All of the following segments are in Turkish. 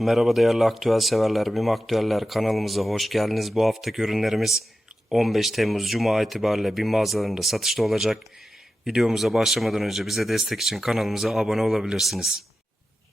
Merhaba değerli aktüel severler, BİM Aktüeller kanalımıza hoş geldiniz. Bu haftaki ürünlerimiz 15 Temmuz Cuma itibariyle BİM mağazalarında satışta olacak. Videomuza başlamadan önce bize destek için kanalımıza abone olabilirsiniz.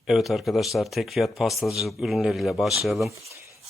Evet arkadaşlar tek fiyat pastacılık ürünleriyle başlayalım.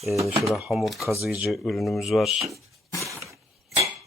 Ee, şurada hamur kazıyıcı ürünümüz var.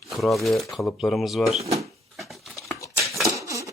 Kurabiye kalıplarımız var.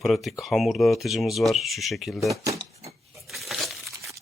Pratik hamur dağıtıcımız var şu şekilde.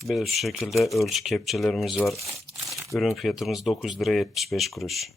Bir de şu şekilde ölçü kepçelerimiz var. Ürün fiyatımız 9 lira 75 kuruş.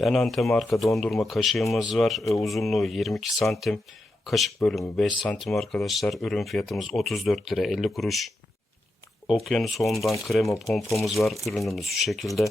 Benante marka dondurma kaşığımız var. E, uzunluğu 22 santim. Kaşık bölümü 5 santim arkadaşlar. Ürün fiyatımız 34 lira 50 kuruş. Okyanus Home'dan krema pompamız var. Ürünümüz şu şekilde.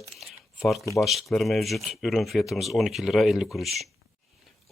Farklı başlıkları mevcut. Ürün fiyatımız 12 lira 50 kuruş.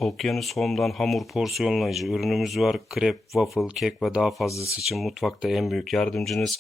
Okyanus Home'dan hamur porsiyonlayıcı ürünümüz var. Krep, waffle, kek ve daha fazlası için mutfakta en büyük yardımcınız.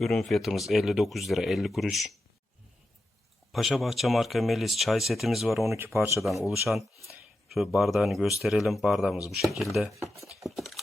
Ürün fiyatımız 59 lira 50 kuruş. Paşa Bahçe marka Melis çay setimiz var 12 parçadan oluşan. Şöyle bardağını gösterelim. Bardağımız bu şekilde.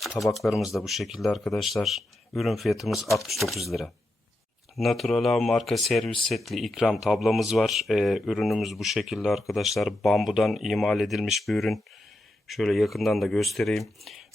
Tabaklarımız da bu şekilde arkadaşlar. Ürün fiyatımız 69 lira. Natural Av marka servis setli ikram tablamız var. Ee, ürünümüz bu şekilde arkadaşlar. Bambudan imal edilmiş bir ürün. Şöyle yakından da göstereyim.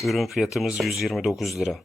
Ürün fiyatımız 129 lira.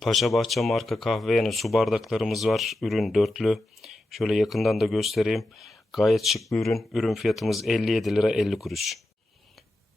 Paşa Bahçe marka kahve yanı su bardaklarımız var. Ürün dörtlü. Şöyle yakından da göstereyim. Gayet şık bir ürün. Ürün fiyatımız 57 lira 50 kuruş.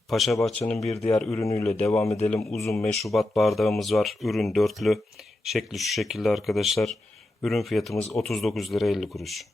Paşa Bahçe'nin bir diğer ürünüyle devam edelim. Uzun meşrubat bardağımız var. Ürün dörtlü. Şekli şu şekilde arkadaşlar. Ürün fiyatımız 39 lira 50 kuruş.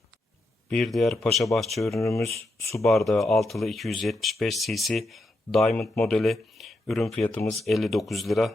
Bir diğer Paşa Bahçe ürünümüz su bardağı altılı 275 cc Diamond modeli. Ürün fiyatımız 59 lira.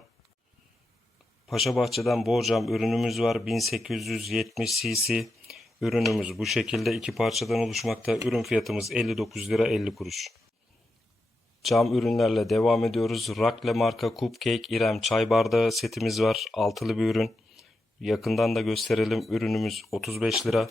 Paşa Bahçe'den borcam ürünümüz var 1870 cc. Ürünümüz bu şekilde iki parçadan oluşmakta. Ürün fiyatımız 59 lira 50 kuruş. Cam ürünlerle devam ediyoruz. Rakle marka Cupcake İrem çay bardağı setimiz var. Altılı bir ürün. Yakından da gösterelim. Ürünümüz 35 lira.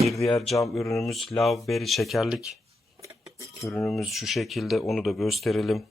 Bir diğer cam ürünümüz Love Berry şekerlik. Ürünümüz şu şekilde onu da gösterelim.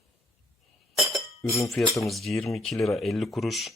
Ürün fiyatımız 22 lira 50 kuruş.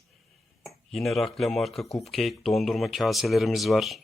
Yine Rakle marka Cupcake dondurma kaselerimiz var.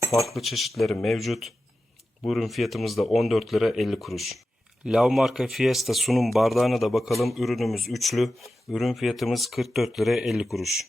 Farklı çeşitleri mevcut. Bu ürün fiyatımız da 14 lira 50 kuruş. Lav marka Fiesta sunum bardağına da bakalım. Ürünümüz üçlü. Ürün fiyatımız 44 lira 50 kuruş.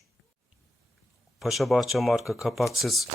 Paşa Bahçe marka kapaksız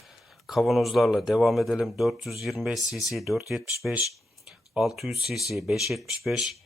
kavanozlarla devam edelim. 425 cc 475, 600 cc 575,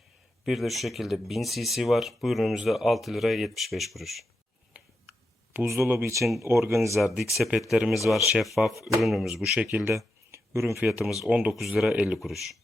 bir de şu şekilde 1000 cc var. Bu ürünümüzde 6 lira 75 kuruş. Buzdolabı için organizer dik sepetlerimiz var. Şeffaf ürünümüz bu şekilde. Ürün fiyatımız 19 lira 50 kuruş.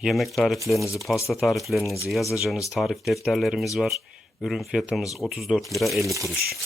Yemek tariflerinizi, pasta tariflerinizi yazacağınız tarif defterlerimiz var. Ürün fiyatımız 34 lira 50 kuruş.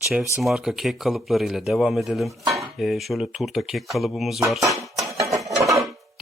Chefs marka kek kalıplarıyla devam edelim. Ee, şöyle turta kek kalıbımız var.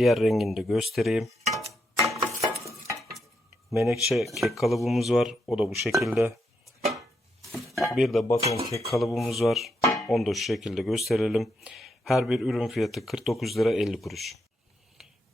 Diğer rengini de göstereyim. Menekşe kek kalıbımız var. O da bu şekilde. Bir de baton kek kalıbımız var. Onu da şu şekilde gösterelim. Her bir ürün fiyatı 49 lira 50 kuruş.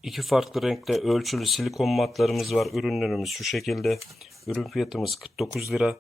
İki farklı renkte ölçülü silikon matlarımız var. Ürünlerimiz şu şekilde. Ürün fiyatımız 49 lira.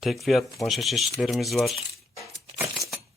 Tek fiyat maşa çeşitlerimiz var.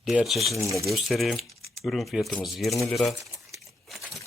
Diğer çeşidini de göstereyim. Ürün fiyatımız 20 lira.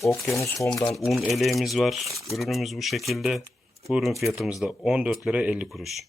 Okyanus Home'dan un eleğimiz var. Ürünümüz bu şekilde. Bu ürün fiyatımız da 14 lira 50 kuruş.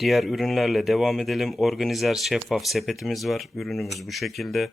Diğer ürünlerle devam edelim. Organizer şeffaf sepetimiz var. Ürünümüz bu şekilde.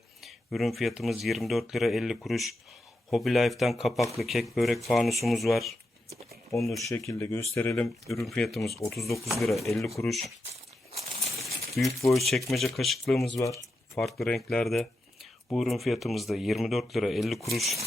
Ürün fiyatımız 24 lira 50 kuruş. Hobby Life'dan kapaklı kek börek fanusumuz var. Onu şu şekilde gösterelim. Ürün fiyatımız 39 lira 50 kuruş. Büyük boy çekmece kaşıklığımız var. Farklı renklerde. Bu ürün fiyatımız da 24 lira 50 kuruş.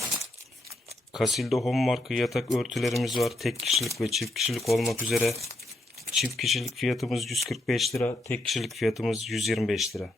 Casilda Home marka yatak örtülerimiz var. Tek kişilik ve çift kişilik olmak üzere. Çift kişilik fiyatımız 145 lira. Tek kişilik fiyatımız 125 lira.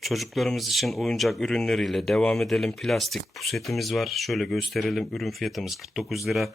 Çocuklarımız için oyuncak ürünleriyle devam edelim. Plastik pusetimiz var. Şöyle gösterelim. Ürün fiyatımız 49 lira.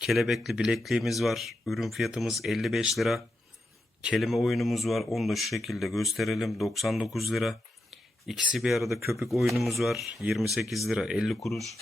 Kelebekli bilekliğimiz var. Ürün fiyatımız 55 lira. Kelime oyunumuz var. Onu da şu şekilde gösterelim. 99 lira. İkisi bir arada köpük oyunumuz var. 28 lira 50 kuruş.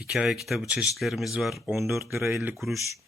Hikaye kitabı çeşitlerimiz var. 14 lira 50 kuruş.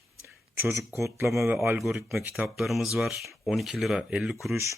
Çocuk kodlama ve algoritma kitaplarımız var. 12 lira 50 kuruş.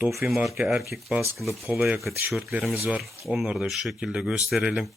Dofi marka erkek baskılı polo yaka tişörtlerimiz var. Onları da şu şekilde gösterelim.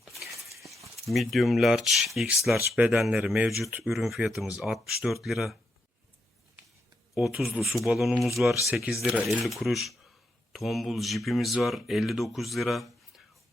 Medium large, X large bedenleri mevcut. Ürün fiyatımız 64 lira. 30'lu su balonumuz var. 8 lira 50 kuruş. Tombul jipimiz var. 59 lira.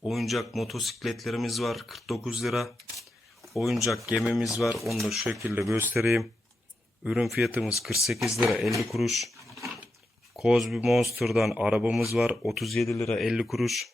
Oyuncak motosikletlerimiz var. 49 lira. Oyuncak gemimiz var. Onu da şu şekilde göstereyim. Ürün fiyatımız 48 lira 50 kuruş. Cosby Monster'dan arabamız var. 37 lira 50 kuruş.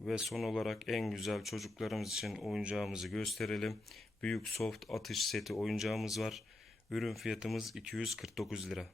Ve son olarak en güzel çocuklarımız için oyuncağımızı gösterelim. Büyük soft atış seti oyuncağımız var. Ürün fiyatımız 249 lira.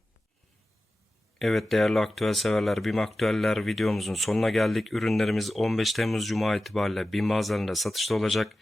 Evet değerli aktüel severler, BİM aktüeller videomuzun sonuna geldik. Ürünlerimiz 15 Temmuz Cuma itibariyle BİM mağazalarında satışta olacak.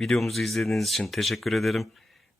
Videomuzu izlediğiniz için teşekkür ederim.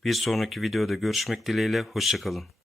Bir sonraki videoda görüşmek dileğiyle, hoşçakalın.